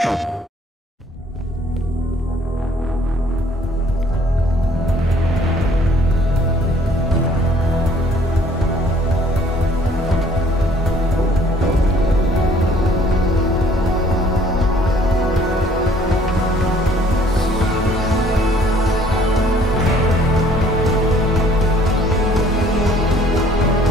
you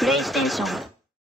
プレイステーション